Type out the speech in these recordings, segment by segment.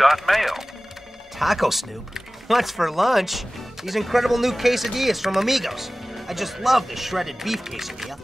got mail. Taco Snoop? What's for lunch? These incredible new quesadillas from Amigos. I just love the shredded beef quesadilla.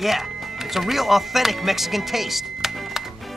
Yeah, it's a real authentic Mexican taste.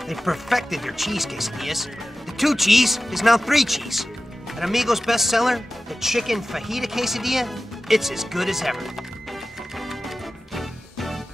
They've perfected their cheese quesadillas. The two cheese is now three cheese. And Amigos bestseller, the chicken fajita quesadilla, it's as good as ever.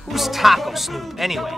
Who's Taco Snoop, anyway?